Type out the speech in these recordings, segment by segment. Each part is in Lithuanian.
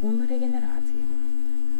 Kūno regeneracija.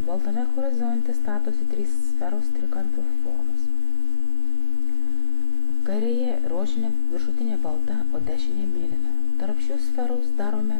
Baltame horizonte statosi trys sferos trikampio formos. Kairėje rožinė viršutinė balta, o dešinė mėlyna. Tarp šių sferų darome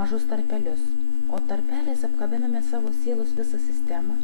mažus tarpelius, o tarpelės apkabiname savo sielos visą sistemą,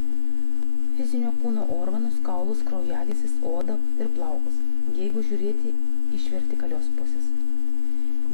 fizinio kūno organus, kaulus, kraujagysis, odą ir plaukus, jeigu žiūrėti iš vertikalios pusės.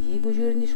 Jeigu žiūrint iš,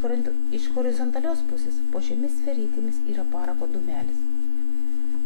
iš horizontalios pusės, po šiomis sferytėmis yra parako dumelis.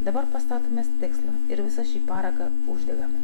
Dabar pastatome tikslą ir visą šį paraką uždegame.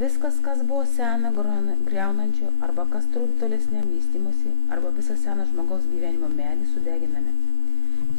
Viskas, kas buvo sena greunančio, arba kas trūktų tolesniam vystimusi, arba visą seną žmogaus gyvenimo medį sudeginame.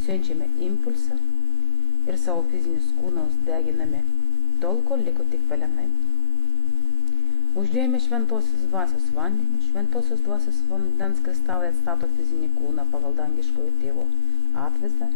Siunčiame impulsą ir savo fizinius kūnaus deginame, tol, kol liko tik pelenai. Uždėjome šventosios dvasios vandenį, šventosios dvasios vandens kristalai atstato fizinį kūną pagal dangiškojo tėvo atvaizdą,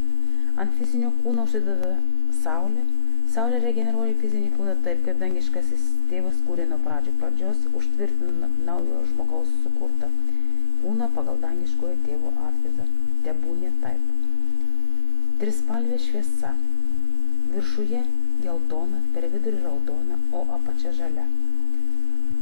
ant fizinio kūno užsideda saulė, saulė regeneruoja fizinį kūną taip, kaip dangiškasis tėvas kūrė nuo pradžių pradžios, užtvirtina naujo žmogaus sukurtą kūną pagal dangiškojo tėvo atvaizdą. Tebūnė taip. Trispalvė šviesa. Viršuje geltona, per vidurį raudona, o apačia žalia.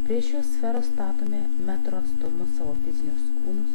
Prie šios sferos statome metro atstumu savo fizinius kūnus.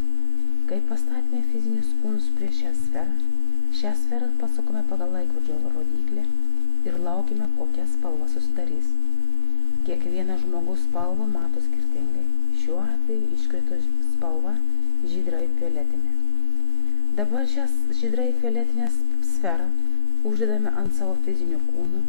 Kai pastatėme fizinius kūnus prie šią sferą, šią sferą pasukome pagal laikrodžio rodiklę ir laukime, kokia spalva susidarys. Kiekvienas žmogus spalvą mato skirtingai. Šiuo atveju iškrito spalva žydrai fioletinė. Dabar šią žydrai fioletinę sferą uždedame ant savo fizinių kūnų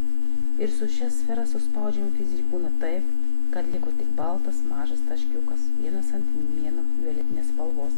ir su šia sfera suspaudžiame fizinį kūną taip, kad liko tik baltas mažas taškiukas, vienas ant vieno violetinės spalvos.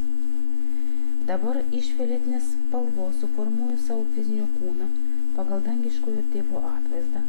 Dabar iš violetinės spalvos suformuoju savo fizinio kūną pagal dangiškojo tėvo atvaizdą.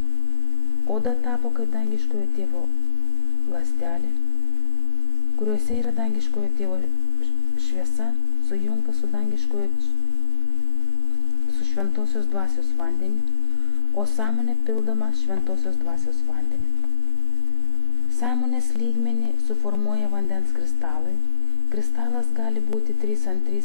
Oda tapo kaip dangiškojo tėvo lastelė, kuriuose yra dangiškojo tėvo šviesa sujungta su dangiškojo su šventosios dvasios vandeniu, o sąmonė pildoma šventosios dvasios vandeniu. Sąmonės lygmenį suformuoja vandens kristalai. Kristalas gali būti 3 ant 3,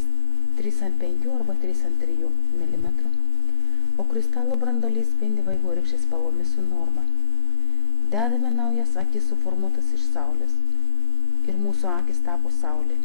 3 ant 5 arba 3 ant 3 mm, o kristalo brandolys spindi vaivorykštės spalvomis su norma. Dedame naujas akis suformuotas iš saulės ir mūsų akis tapo saulė.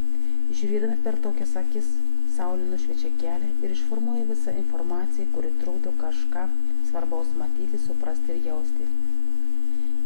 Žiūrėdami per tokias akis, saulė nušviečia kelią ir išformuoja visą informaciją, kuri trukdo kažką svarbaus matyti, suprasti ir jausti.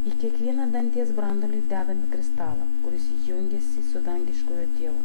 Į kiekvieną danties brandolį dedame kristalą, kuris jungiasi su dangiškojo tėvu.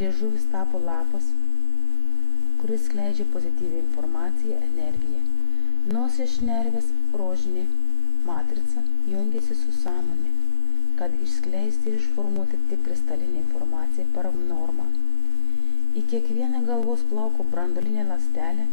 Liežuvis tapo lapas, kuris skleidžia pozityvę informaciją, energiją. Nosies šnervės rožinė matrica jungiasi su sąmonė, kad išskleisti ir išformuoti tik kristalinę informaciją per normą. Į kiekvieną galvos plauko brandolinę lastelę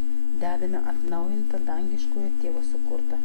dedame atnaujintą dangiškojo tėvo sukurtą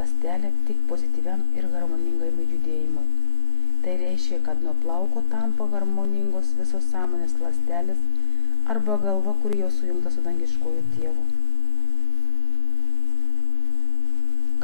lastelė tik pozityviam ir harmoningam judėjimui. Tai reiškia, kad nuo plauko tampa harmoningos visos sąmonės lastelės arba galva, kuri jau sujungta su dangiškoju tėvu.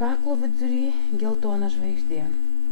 Kaklo vidury geltona žvaigždė.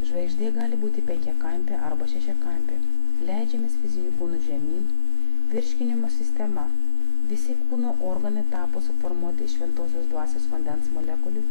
Žvaigždė gali būti penkiakampė arba šešiakampė. Leidžiamės fizinių kūnų žemyn, virškinimo sistema. Visi kūno organai tapo suformuoti iš šventosios dvasios vandens molekulių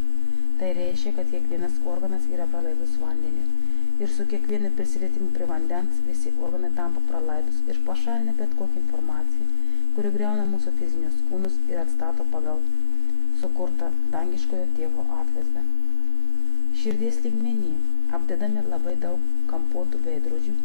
Tai reiškia, kad kiekvienas organas yra pralaidus vandeniu. Ir su kiekvienu prisilietimu prie vandens visi organai tampa pralaidus ir pašalina bet kokią informaciją, kuri greuna mūsų fizinius kūnus ir atstato pagal sukurtą dangiškojo tėvo atvaizdą. Širdies lygmenį apdedame labai daug kampuotų veidrodžių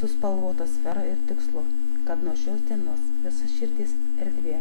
su spalvota sfera ir tikslu, kad nuo šios dienos visa širdies erdvė,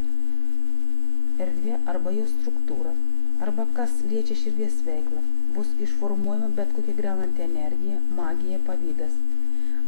erdvė arba jo struktūra arba kas liečia širdies veiklą, bus išformuojama bet kokia greunanti energija, magija, pavydas.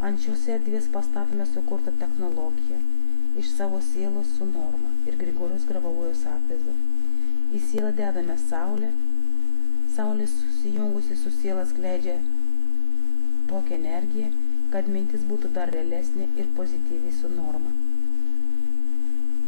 Ant šios erdvės pastatome sukurtą technologiją iš savo sielos su norma ir Grigorijos Gravavojos atvaizdu. Į sielą dedame saulę, saulė susijungusi su siela skleidžia tokią energiją, kad mintis būtų dar realesnė ir pozityviai su norma.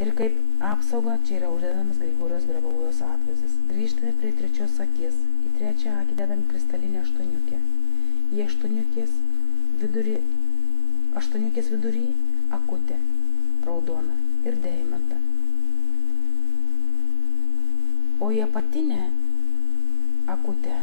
Ir kaip apsauga čia yra uždedamas Grigorijos Grabavojos atvaizdas. Grįžtame prie trečios akies. Į trečią akį dedame kristalinę aštuoniukę. Į aštuoniukės vidury, aštuoniukės vidury akutę raudoną ir deimantą. O į apatinę akutę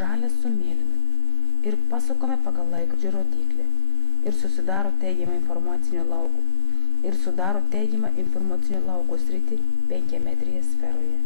žalę su mėlynu ir pasukame pagal laikrodžio rodiklį ir susidaro teigiamą informacinio lauko ir sudaro teigiamą informacinio lauko sritį penkiametrėje sferoje.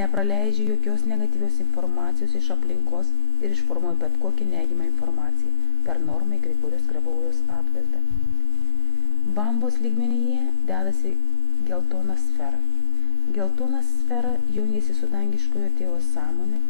Nepraleidžia jokios negatyvios informacijos iš aplinkos ir išformuoja bet kokią neigiamą informaciją per normai Grigorios Grabovojos atvaizdą. Bambos lygmenyje dedasi geltona sfera. Geltona sfera jungiasi su dangiškojo tėvo sąmonė,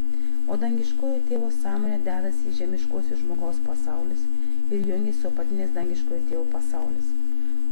o dangiškojo tėvo sąmonė dedasi žemiškosios žmogaus pasaulis ir jungiasi su apatinės dangiškojo tėvo pasaulis.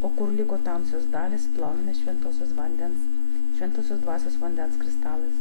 O kur liko tamsios dalis, plauname šventosios vandens, šventosios dvasios vandens kristalais,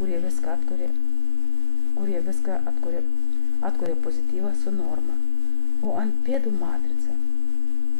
kurie viską atkuria, kurie viską atkuria, atkuria pozityvą su norma. O ant pėdų matrica,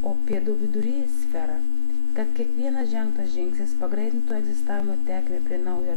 o pėdų viduryje sfera, kad kiekvienas žengtas žingsnis pagreitintų egzistavimo tekmę prie naujo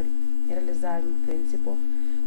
realizavimo principo,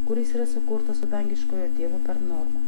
kuris yra sukurtas su dangiškojo tėvo per normą.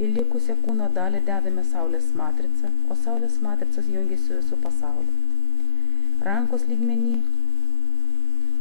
Į likusią kūno dalį dedame Saulės matricą, o Saulės matricas jungiasi su pasauliu. Rankos lygmenį,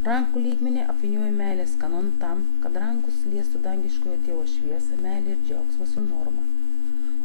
rankų lygmenį apviniuoju meilės kanon tam, kad rankus liestų dangiškojo tėvo šviesą, meilė ir džiaugsmą su norma.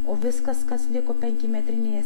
O viskas, kas liko penkimetrinėje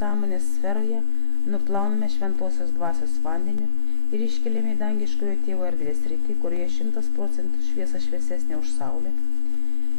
sąmonės sferoje, nuplauname šventosios dvasios vandeniu ir iškeliame į dangiškojo tėvo erdvės rytį, kurioje šimtas procentų šviesa šviesesnė už saulę.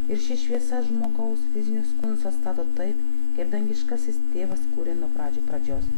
Ir ši šviesa žmogaus fizinius kūnus atstato taip, kaip dangiškasis tėvas kūrė nuo pradžių pradžios.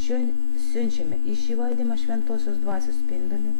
Šio siunčiame į šį valdymą šventosios dvasios spindulių,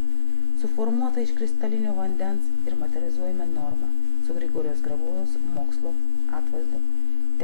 suformuotą iš kristalinio vandens ir materializuojame normą su Grigorijos Gravojos mokslo atvaizdu.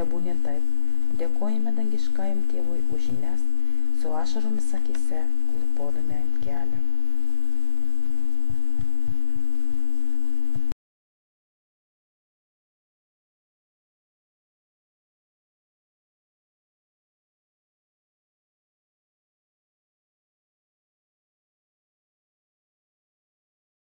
Tebūnė taip. Dėkojame dangiškajam tėvui už žinias, su ašaromis akise klupodami ant kelio